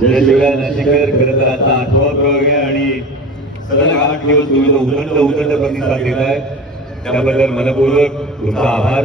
जय शिवराय नाशिकर खरं तर आता आठवा प्रयोग आहे आणि सलग आठ दिवस तुम्ही जो उदंड उदंड प्रतिसाद दिलाय त्याबद्दल मनपूर्वक तुमचा आभार.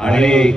आणि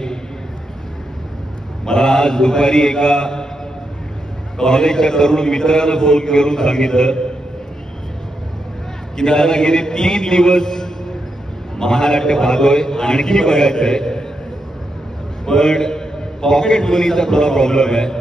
मला आज दुपारी एका कॉलेजच्या तरुण मित्रानं फोन करून सांगितलं की दादा गेले तीन दिवस महानाट्य पाहतोय आणखी बघायचंय. पण पॉकेट मनीचा थोडा प्रॉब्लेम आहे.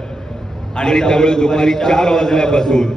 आणि त्यामुळे दुपारी चार वाजल्यापासून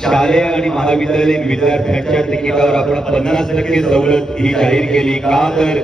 शालेय आणि महाविद्यालयीन विद्यार्थ्यांच्या तिकिटावर आपण पन्नास टक्के सवलत ही जाहीर केली. का तर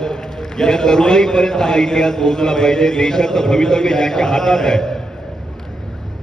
या तरुणाईपर्यंत हा इतिहास पोहोचला पाहिजे. देशाचं भवितव्य ज्यांच्या हातात आहे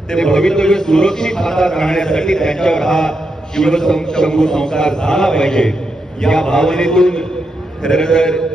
ते भवितव्य सुरक्षित हातात राहण्यासाठी त्यांच्यावर हा शिवशंभू संस्कार झाला पाहिजे. या भावनेतून खर तर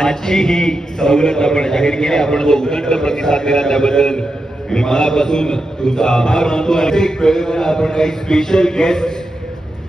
आजची ही सवलत आपण जाहीर केली. आपण जो उदंड प्रतिसाद दिला त्याबद्दल मी मनापासून तुमचा आभार मानतो प्रत्येक आपण काही स्पेशल गेस्ट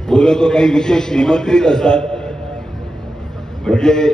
बोलवतो काही विशेष निमंत्रित असतात. म्हणजे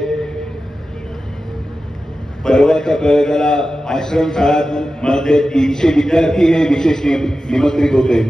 परवाच्या प्रयोगाला आश्रमशाळांमध्ये तीनशे विद्यार्थी हे विशेष निमंत्रित होते.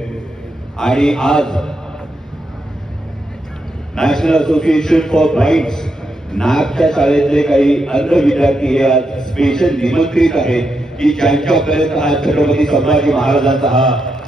आणि आज नॅशनल असोसिएशन फॉर ब्लाइंड्स नागच्या शाळेतले काही अन्य विद्यार्थी हे आज स्पेशल निमंत्रित आहेत. की ज्यांच्यापर्यंत हा छत्रपती संभाजी महाराजांचा हा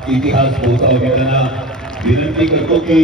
इतिहास पोहोचावा मी त्यांना विनंती करतो की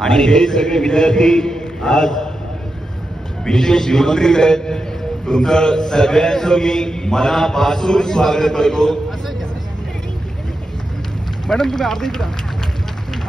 आणि हे सगळे विद्यार्थी आज विशेष निमंत्रित आहेत. तुमचं सगळ्यांचं मी मनापासून स्वागत करतो. मॅडम तुम्ही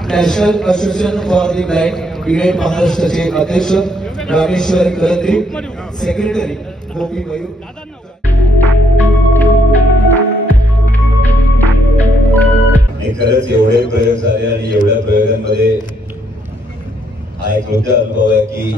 national association for the blind. Brigade महाराष्ट्राचे अध्यक्ष रामेश्वर कलंत्री सेक्रेटरी गोपी मयूर. खरंच एवढे प्रयोग झाले आणि एवढ्या प्रयोगांमध्ये हा एक मोठा अनुभव आहे की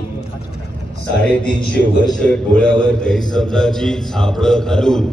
साडेतीनशे वर्ष डोळ्यावर गैरसमजाची सापडं घालून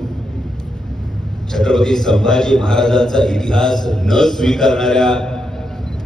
छत्रपती संभाजी महाराजांचा इतिहास न स्वीकारणाऱ्या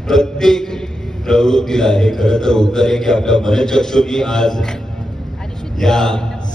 प्रत्येक प्रवृत्तीला हे खरं तर उत्तर आहे की आपल्या मनचक्षुनी आज या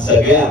सगळ्या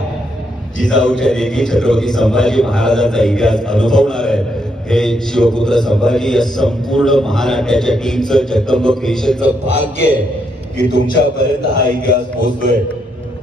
जिजाऊच्या लेखी छत्रपती संभाजी महाराजांचा इतिहास अनुभवणार आहे हे शिवपुत्र संभाजी या संपूर्ण महानाट्याच्या टीमचं जगदंब क्रिएशनचं भाग्य आहे की तुमच्यापर्यंत हा इतिहास पोहोचतोय.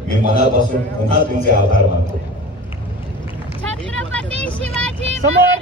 मी मनापासून पुन्हा तुमचे आभार मानतो. छत्रपती शिवाजी समोर.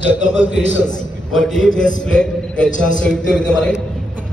जगदंब क्रिएशन्स व डी एस प्लेट यांच्या संयुक्त विद्यमाने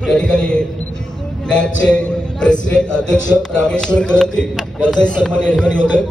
या ठिकाणी नॅबचे प्रेसिडेंट अध्यक्ष रामेश्वर करंत्री यांचाही सन्मान या ठिकाणी होतोय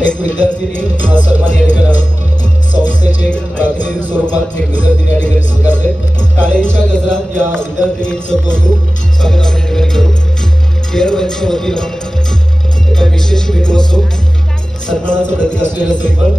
एक विद्यार्थिनी हा सन्मान या ठिकाणी संस्थेचे प्रातिनिधिक स्वरूपात एक विद्यार्थिनी या ठिकाणी स्वीकारते या विद्यार्थिनींचं कौतुक स्वागत आपण ठिकाणी करू केरळ यांच्या वतीनं एका विशेष भेटवस्तू सन्मानाचं प्रतीक असलेलं सिंबल.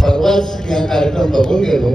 परवाच या कार्यक्रम बघून गेलो.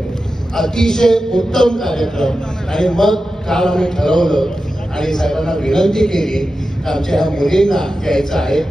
अतिशय उत्तम कार्यक्रम. आणि मग काल आम्ही ठरवलं आणि साहेबांना विनंती केली आमच्या ह्या मुलींना घ्यायचं आहे.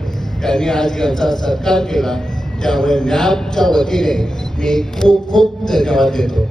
त्यांनी आज यांचा सत्कार केला. त्यामुळे नॅबच्या वतीने मी खूप खूप धन्यवाद देतो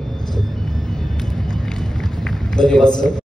धन्यवाद सर